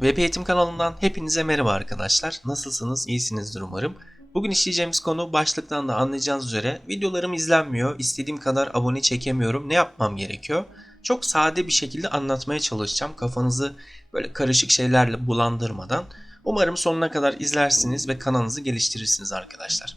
Web Eğitim kanalından hepinize merhaba arkadaşlar. Nasılsınız? İyisinizdir umarım. Bugün işleyeceğimiz konu başlıktan da anlayacağınız üzere videolarım izlenmiyor. İstediğim kadar abone çekemiyorum. Ne yapmam gerekiyor? Çok sade bir şekilde anlatmaya çalışacağım. Kafanızı böyle karışık şeylerle bulandırmadan. Umarım sonuna kadar izlersiniz ve kanalınızı geliştirirsiniz arkadaşlar.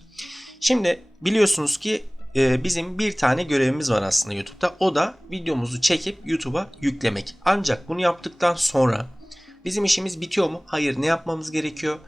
Şimdi biliyorsunuz ki e, bizim bir tane görevimiz var aslında YouTube'da. O da videomuzu çekip YouTube'a yüklemek. Ancak bunu yaptıktan sonra bizim işimiz bitiyor mu? Hayır. Ne yapmamız gerekiyor?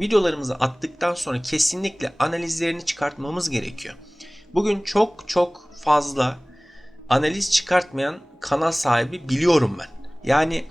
Videolarımızı attıktan sonra kesinlikle analizlerini çıkartmamız gerekiyor. Bugün çok çok fazla analiz çıkartmayan kanal sahibi biliyorum ben. Yani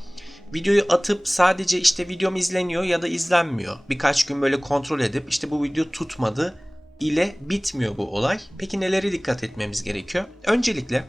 videoyu atıp sadece işte videom izleniyor ya da izlenmiyor. Birkaç gün böyle kontrol edip işte bu video tutmadı ile bitmiyor bu olay. Peki nelere dikkat etmemiz gerekiyor? Öncelikle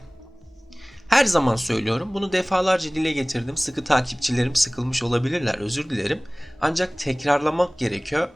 her zaman söylüyorum. Bunu defalarca dile getirdim. Sıkı takipçilerim sıkılmış olabilirler. Özür dilerim. Ancak tekrarlamak gerekiyor.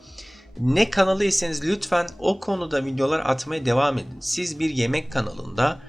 Ne kanalıysanız lütfen o konuda videolar atmaya devam edin. Siz bir yemek kanalında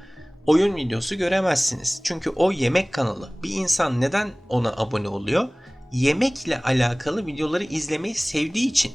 oyun videosu göremezsiniz. Çünkü o yemek kanalı. Bir insan neden ona abone oluyor? Yemekle alakalı videoları izlemeyi sevdiği için.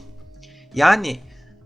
Yani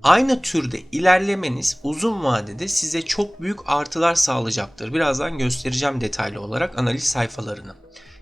aynı türde ilerlemeniz uzun vadede size çok büyük artılar sağlayacaktır. Birazdan göstereceğim detaylı olarak analiz sayfalarını.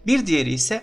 Bir diğeri ise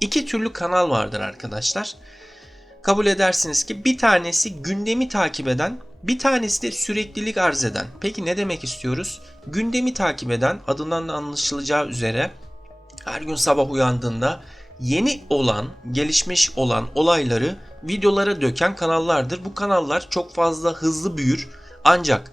iki türlü kanal vardır arkadaşlar. Kabul edersiniz ki bir tanesi gündemi takip eden, bir tanesi de süreklilik arz eden. Peki ne demek istiyoruz? Gündemi takip eden adından da anlaşılacağı üzere her gün sabah uyandığında yeni olan, gelişmiş olan olayları videolara döken kanallardır. Bu kanallar çok fazla hızlı büyür. Ancak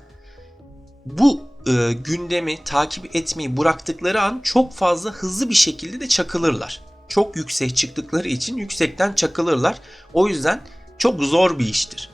bu e, gündemi takip etmeyi bıraktıkları an çok fazla hızlı bir şekilde de çakılırlar. Çok yüksek çıktıkları için yüksekten çakılırlar. O yüzden çok zor bir iştir.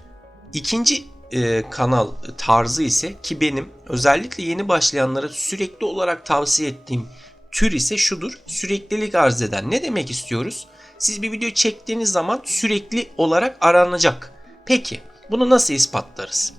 İkinci e, kanal tarzı ise ki benim özellikle yeni başlayanlara sürekli olarak tavsiye ettiğim tür ise şudur. Süreklilik arz eden. Ne demek istiyoruz? Siz bir video çektiğiniz zaman sürekli olarak aranacak. Peki bunu nasıl ispatlarız?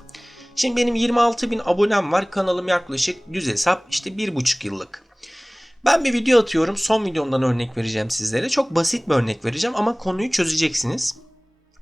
Şimdi benim 26 bin abonem var. Kanalım yaklaşık düz hesap işte 1,5 yıllık. Ben bir video atıyorum. Son videomdan örnek vereceğim sizlere. Çok basit bir örnek vereceğim ama konuyu çözeceksiniz.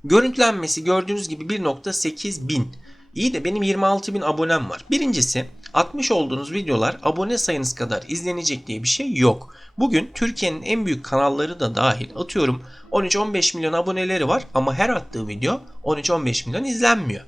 Görüntülenmesi gördüğünüz gibi 1.8 bin. İyi de benim 26 bin abonem var. Birincisi atmış olduğunuz videolar abone sayınız kadar izlenecek diye bir şey yok. Bugün Türkiye'nin en büyük kanalları da dahil atıyorum 13-15 milyon aboneleri var ama her attığı video 13-15 milyon izlenmiyor.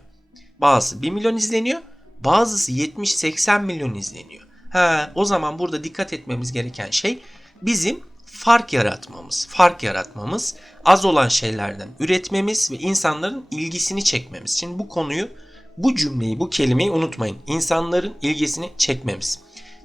Bazısı 1 milyon izleniyor, bazısı 70-80 milyon izleniyor. Ha, o zaman burada dikkat etmemiz gereken şey bizim fark yaratmamız. Fark yaratmamız, az olan şeylerden üretmemiz ve insanların ilgisini çekmemiz. Şimdi bu konuyu, bu cümleyi, bu kelimeyi unutmayın. İnsanların ilgisini çekmemiz.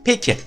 Peki,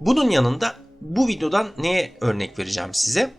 bunun yanında bu videodan neye örnek vereceğim size?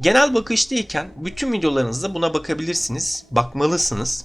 Genel bakıştayken bütün videolarınızda buna bakabilirsiniz, bakmalısınız.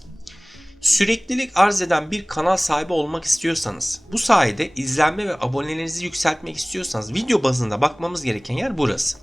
Süreklilik arz eden bir kanal sahibi olmak istiyorsanız, bu sayede izlenme ve abonelerinizi yükseltmek istiyorsanız video bazında bakmamız gereken yer burası.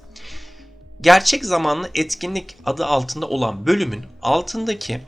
Gerçek zamanlı etkinlik adı altında olan bölümün altındaki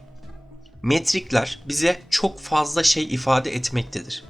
metrikler bize çok fazla şey ifade etmektedir.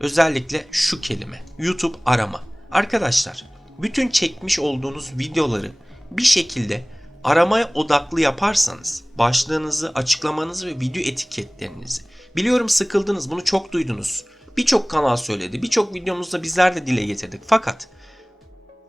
Özellikle şu kelime YouTube arama. Arkadaşlar bütün çekmiş olduğunuz videoları bir şekilde aramaya odaklı yaparsanız başlığınızı, açıklamanızı ve video etiketlerinizi biliyorum sıkıldınız bunu çok duydunuz. Birçok kanal söyledi. Birçok videomuzda bizler de dile getirdik. Fakat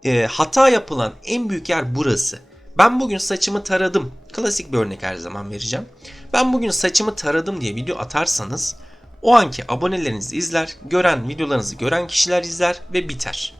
e, hata yapılan en büyük yer burası. Ben bugün saçımı taradım. Klasik bir örnek her zaman vereceğim. Ben bugün saçımı taradım diye video atarsanız o anki aboneleriniz izler, gören videolarınızı gören kişiler izler ve biter.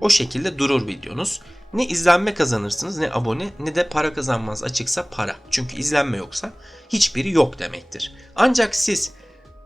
O şekilde durur videonuz. Ne izlenme kazanırsınız ne abone ne de para kazanmaz açıksa para. Çünkü izlenme yoksa hiçbiri yok demektir. Ancak siz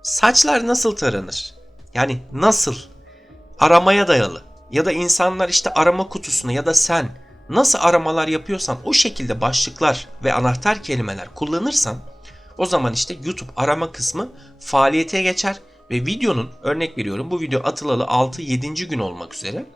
saçlar nasıl taranır? Yani nasıl? Aramaya dayalı. Ya da insanlar işte arama kutusuna ya da sen nasıl aramalar yapıyorsan o şekilde başlıklar ve anahtar kelimeler kullanırsan o zaman işte YouTube arama kısmı faaliyete geçer ve videonun örnek veriyorum bu video atılalı 6-7. gün olmak üzere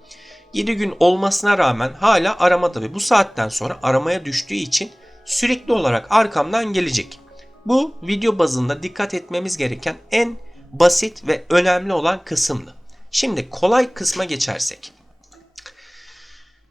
7 gün olmasına rağmen hala aramada ve bu saatten sonra aramaya düştüğü için sürekli olarak arkamdan gelecek. Bu video bazında dikkat etmemiz gereken en basit ve önemli olan kısımdı. Şimdi kolay kısma geçersek.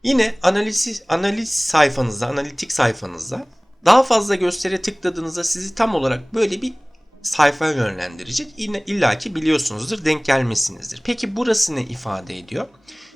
Yine analiz, analiz sayfanızda, analitik sayfanızda Daha fazla göstere tıkladığınızda sizi tam olarak böyle bir sayfaya yönlendirecek. Yine illaki biliyorsunuzdur, denk gelmesinizdir. Peki burası ne ifade ediyor?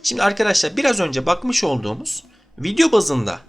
Şimdi arkadaşlar biraz önce bakmış olduğumuz video bazında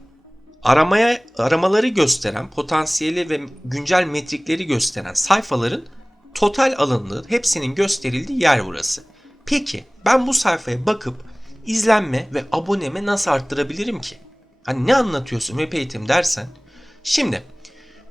aramaya aramaları gösteren, potansiyeli ve güncel metrikleri gösteren sayfaların total alındığı, hepsinin gösterildiği yer burası. Peki ben bu sayfaya bakıp izlenme ve aboneme nasıl arttırabilirim ki? Hani ne anlatıyorsun web eğitim dersen. Şimdi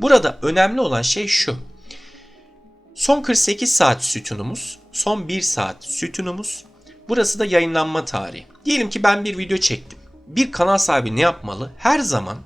burada önemli olan şey şu. Son 48 saat sütunumuz, son 1 saat sütunumuz. Burası da yayınlanma tarihi. Diyelim ki ben bir video çektim. Bir kanal sahibi ne yapmalı? Her zaman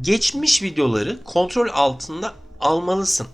geçmiş videoları kontrol altında almalısın.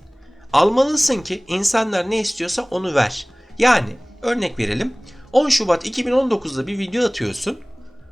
Almalısın ki insanlar ne istiyorsa onu ver. Yani örnek verelim. 10 Şubat 2019'da bir video atıyorsun.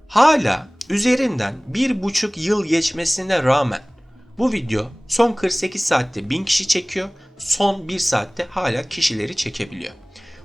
Hala üzerinden bir buçuk yıl geçmesine rağmen bu video son 48 saatte 1000 kişi çekiyor. Son 1 saatte hala kişileri çekebiliyor.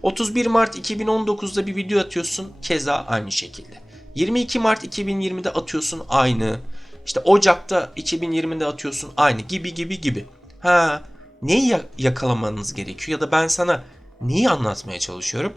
31 Mart 2019'da bir video atıyorsun keza aynı şekilde. 22 Mart 2020'de atıyorsun aynı. İşte Ocak'ta 2020'de atıyorsun aynı gibi gibi gibi. Ha neyi ya- yakalamanız gerekiyor ya da ben sana neyi anlatmaya çalışıyorum?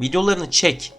Videolarını çek.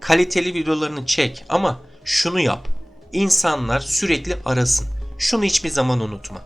Kaliteli videolarını çek ama şunu yap. İnsanlar sürekli arasın. Şunu hiçbir zaman unutma.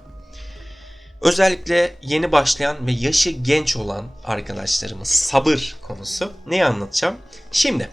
Özellikle yeni başlayan ve yaşı genç olan arkadaşlarımız sabır konusu. Neyi anlatacağım? Şimdi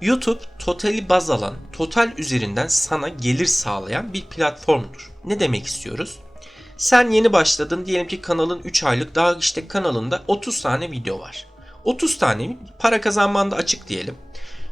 YouTube totali baz alan, total üzerinden sana gelir sağlayan bir platformdur. Ne demek istiyoruz? Sen yeni başladın diyelim ki kanalın 3 aylık daha işte kanalında 30 tane video var. 30 tane para kazanman da açık diyelim.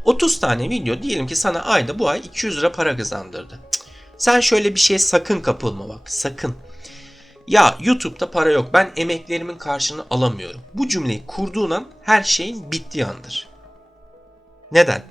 30 tane video diyelim ki sana ayda bu ay 200 lira para kazandırdı. Sen şöyle bir şeye sakın kapılma bak sakın. Ya YouTube'da para yok ben emeklerimin karşılığını alamıyorum. Bu cümleyi kurduğun an her şeyin bittiği andır. Neden?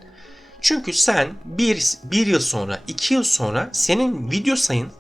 Çünkü sen bir, bir yıl sonra, iki yıl sonra senin video sayın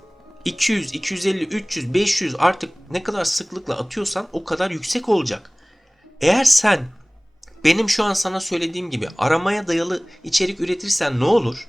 200, 250, 300, 500 artık ne kadar sıklıkla atıyorsan o kadar yüksek olacak. Eğer sen benim şu an sana söylediğim gibi aramaya dayalı içerik üretirsen ne olur?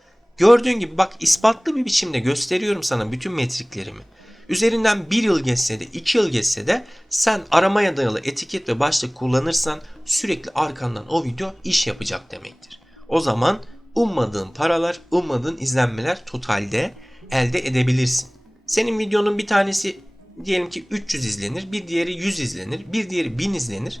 Gördüğün gibi bak ispatlı bir biçimde gösteriyorum sana bütün metriklerimi. Üzerinden bir yıl geçse de iki yıl geçse de sen aramaya dayalı etiket ve başlık kullanırsan sürekli arkandan o video iş yapacak demektir. O zaman ummadığın paralar, ummadığın izlenmeler totalde elde edebilirsin. Senin videonun bir tanesi diyelim ki 300 izlenir, bir diğeri 100 izlenir, bir diğeri 1000 izlenir.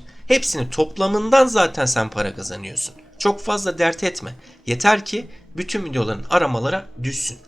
Hepsini toplamından zaten sen para kazanıyorsun. Çok fazla dert etme. Yeter ki bütün videoların aramalara düşsün.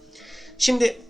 Şimdi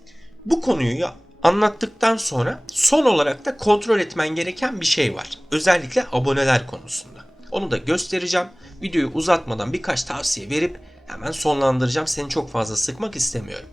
bu konuyu anlattıktan sonra son olarak da kontrol etmen gereken bir şey var. Özellikle aboneler konusunda. Onu da göstereceğim. Videoyu uzatmadan birkaç tavsiye verip hemen sonlandıracağım. Seni çok fazla sıkmak istemiyorum.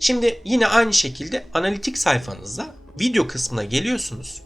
Şimdi yine aynı şekilde analitik sayfanızda video kısmına geliyorsunuz.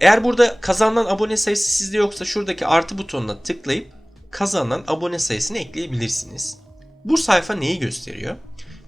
Eğer burada kazanılan abone sayısı sizde yoksa şuradaki artı butonuna tıklayıp kazanılan abone sayısını ekleyebilirsiniz. Bu sayfa neyi gösteriyor?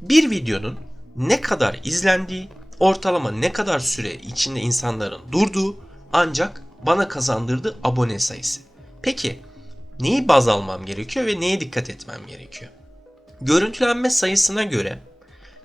Bir videonun ne kadar izlendiği, ortalama ne kadar süre içinde insanların durduğu ancak bana kazandırdığı abone sayısı. Peki neyi baz almam gerekiyor ve neye dikkat etmem gerekiyor? Görüntülenme sayısına göre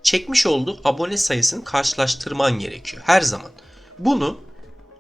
çekmiş olduğu abone sayısını karşılaştırman gerekiyor her zaman. Bunu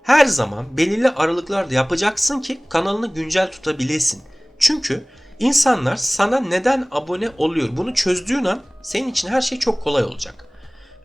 her zaman belirli aralıklarda yapacaksın ki kanalını güncel tutabilesin. Çünkü insanlar sana neden abone oluyor bunu çözdüğün an senin için her şey çok kolay olacak.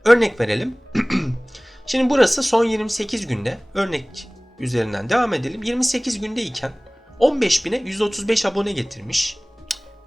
Örnek verelim. Şimdi burası son 28 günde örnek üzerinden devam edelim. 28 gündeyken 15.000'e 135 abone getirmiş.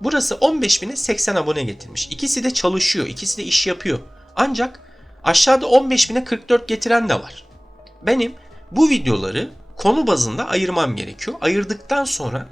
Burası 15.000'e 80 abone getirmiş. İkisi de çalışıyor. ikisi de iş yapıyor. Ancak aşağıda 15.000'e 44 getiren de var. Benim bu videoları konu bazında ayırmam gerekiyor. Ayırdıktan sonra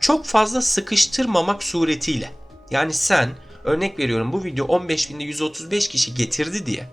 çok fazla sıkıştırmamak suretiyle. Yani sen örnek veriyorum bu video 15.000'de 135 kişi getirdi diye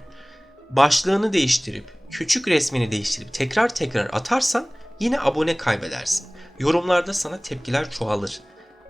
başlığını değiştirip küçük resmini değiştirip tekrar tekrar atarsan yine abone kaybedersin. Yorumlarda sana tepkiler çoğalır.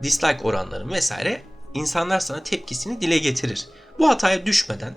Dislike oranların vesaire insanlar sana tepkisini dile getirir. Bu hataya düşmeden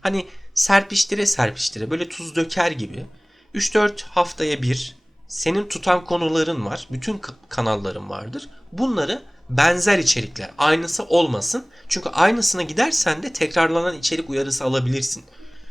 hani serpiştire serpiştire böyle tuz döker gibi 3-4 haftaya bir senin tutan konuların var. Bütün kanalların vardır. Bunları benzer içerikler aynısı olmasın. Çünkü aynısına gidersen de tekrarlanan içerik uyarısı alabilirsin.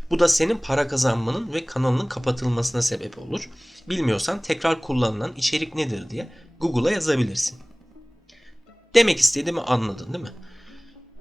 Bu da senin para kazanmanın ve kanalının kapatılmasına sebep olur. Bilmiyorsan tekrar kullanılan içerik nedir diye Google'a yazabilirsin. Demek istediğimi anladın değil mi?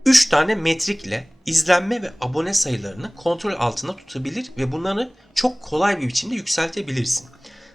3 tane metrikle izlenme ve abone sayılarını kontrol altında tutabilir ve bunları çok kolay bir biçimde yükseltebilirsin.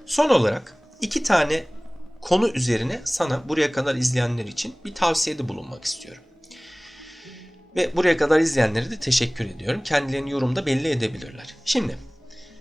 Son olarak iki tane konu üzerine sana buraya kadar izleyenler için bir tavsiyede bulunmak istiyorum. Ve buraya kadar izleyenlere de teşekkür ediyorum. Kendilerini yorumda belli edebilirler. Şimdi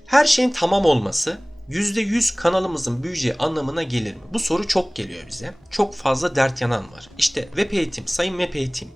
her şeyin tamam olması %100 kanalımızın büyüyeceği anlamına gelir mi? Bu soru çok geliyor bize. Çok fazla dert yanan var. İşte web eğitim, sayın web eğitim.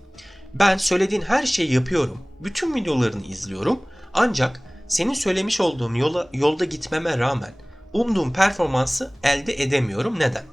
Ben söylediğin her şeyi yapıyorum. Bütün videolarını izliyorum. Ancak senin söylemiş olduğun yola, yolda gitmeme rağmen umduğum performansı elde edemiyorum. Neden?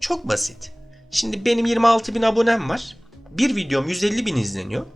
Çok basit. Şimdi benim 26 bin abonem var. Bir videom 150 bin izleniyor.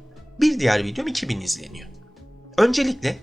Bir diğer videom 2000 izleniyor. Öncelikle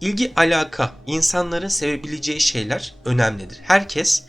ilgi alaka, insanların sevebileceği şeyler önemlidir. Herkes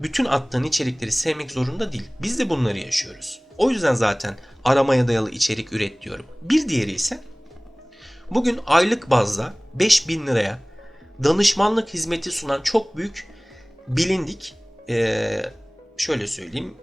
bütün attığın içerikleri sevmek zorunda değil. Biz de bunları yaşıyoruz. O yüzden zaten aramaya dayalı içerik üret diyorum. Bir diğeri ise bugün aylık bazda 5000 liraya danışmanlık hizmeti sunan çok büyük bilindik ee, şöyle söyleyeyim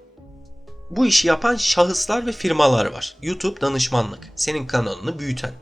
bu işi yapan şahıslar ve firmalar var. YouTube danışmanlık senin kanalını büyüten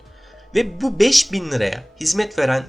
ve bu 5000 liraya hizmet veren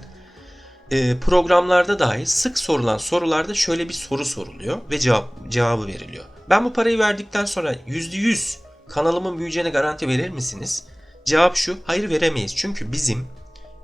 e, programlarda dahi sık sorulan sorularda şöyle bir soru soruluyor ve cevap cevabı veriliyor. Ben bu parayı verdikten sonra %100 kanalımın büyüyeceğine garanti verir misiniz? Cevap şu, hayır veremeyiz. Çünkü bizim,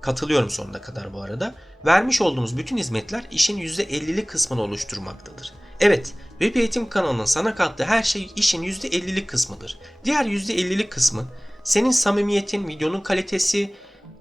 katılıyorum sonuna kadar bu arada, vermiş olduğumuz bütün hizmetler işin %50'lik kısmını oluşturmaktadır. Evet, web eğitim kanalının sana kattığı her şey işin %50'lik kısmıdır. Diğer %50'lik kısmı senin samimiyetin, videonun kalitesi,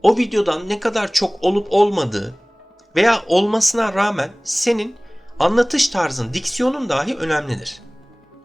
o videodan ne kadar çok olup olmadığı veya olmasına rağmen senin anlatış tarzın, diksiyonun dahi önemlidir.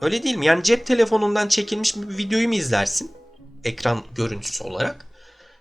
Öyle değil mi? Yani cep telefonundan çekilmiş bir videoyu mu izlersin? Ekran görüntüsü olarak.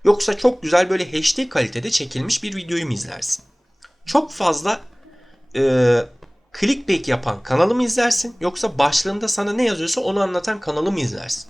Yoksa çok güzel böyle HD kalitede çekilmiş bir videoyu mu izlersin? Çok fazla e, clickbait yapan kanalı mı izlersin? Yoksa başlığında sana ne yazıyorsa onu anlatan kanalı mı izlersin?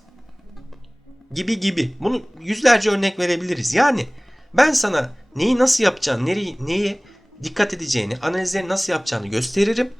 Gibi gibi. Bunu yüzlerce örnek verebiliriz. Yani ben sana neyi nasıl yapacağını, nereyi, neye dikkat edeceğini, analizleri nasıl yapacağını gösteririm.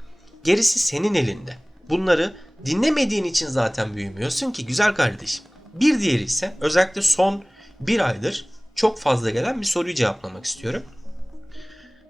Gerisi senin elinde. Bunları dinlemediğin için zaten büyümüyorsun ki güzel kardeşim. Bir diğeri ise özellikle son bir aydır çok fazla gelen bir soruyu cevaplamak istiyorum.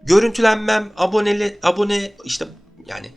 Görüntülenmem, aboneli, abone işte yani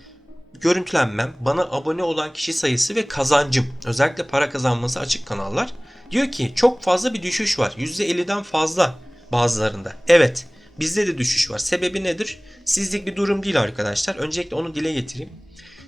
görüntülenmem, bana abone olan kişi sayısı ve kazancım, özellikle para kazanması açık kanallar diyor ki çok fazla bir düşüş var. %50'den fazla bazılarında. Evet, bizde de düşüş var. Sebebi nedir? Sizlik bir durum değil arkadaşlar. Öncelikle onu dile getireyim.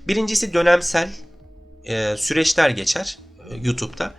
Birincisi dönemsel e, süreçler geçer e, YouTube'da.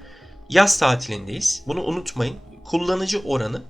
Yaz tatilindeyiz. Bunu unutmayın. Kullanıcı oranı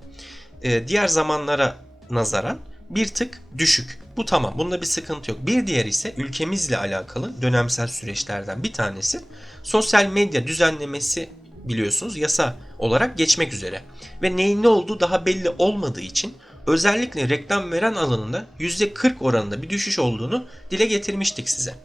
e, diğer zamanlara nazaran bir tık düşük. Bu tamam. Bunda bir sıkıntı yok. Bir diğer ise ülkemizle alakalı dönemsel süreçlerden bir tanesi sosyal medya düzenlemesi biliyorsunuz yasa olarak geçmek üzere. Ve neyin ne olduğu daha belli olmadığı için özellikle reklam veren alanında %40 oranında bir düşüş olduğunu dile getirmiştik size.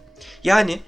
Yani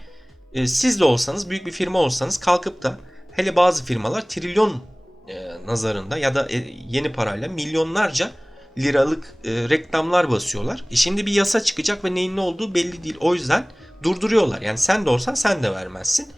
e, siz de olsanız büyük bir firma olsanız kalkıp da hele bazı firmalar trilyon e, nazarında ya da e, yeni parayla milyonlarca liralık e, reklamlar basıyorlar. E şimdi bir yasa çıkacak ve neyin ne olduğu belli değil. O yüzden durduruyorlar. Yani sen de olsan sen de vermezsin.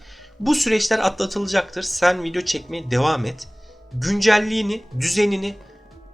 Bu süreçler atlatılacaktır. Sen video çekmeye devam et. Güncelliğini, düzenini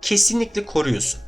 kesinlikle koruyorsun.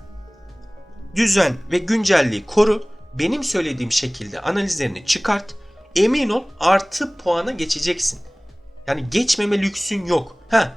Düzen ve güncelliği koru. Benim söylediğim şekilde analizlerini çıkart. Emin ol artı puana geçeceksin. Yani geçmeme lüksün yok. Ha,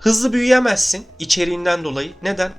hızlı büyüyemezsin içeriğinden dolayı. Neden?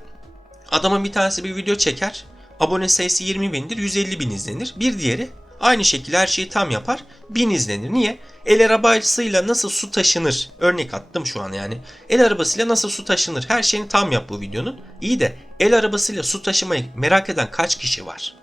Adamın bir tanesi bir video çeker. Abone sayısı 20 bindir 150 bin izlenir. Bir diğeri aynı şekilde her şeyi tam yapar 1000 izlenir. Niye? El arabasıyla nasıl su taşınır? Örnek attım şu an yani. El arabasıyla nasıl su taşınır? Her şeyini tam yap bu videonun. İyi de el arabasıyla su taşımayı merak eden kaç kişi var?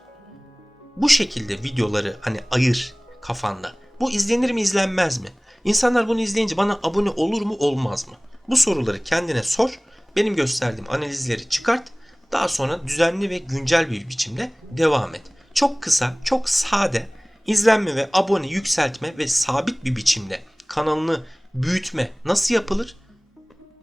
Bu şekilde videoları hani ayır kafanda. Bu izlenir mi izlenmez mi? İnsanlar bunu izleyince bana abone olur mu olmaz mı? Bu soruları kendine sor. Benim gösterdiğim analizleri çıkart. Daha sonra düzenli ve güncel bir biçimde devam et. Çok kısa, çok sade izlenme ve abone yükseltme ve sabit bir biçimde kanalını büyütme nasıl yapılır?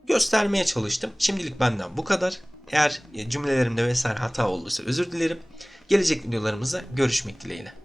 Göstermeye çalıştım. Şimdilik benden bu kadar. Eğer cümlelerimde vesaire hata olduysa özür dilerim. Gelecek videolarımızda görüşmek dileğiyle.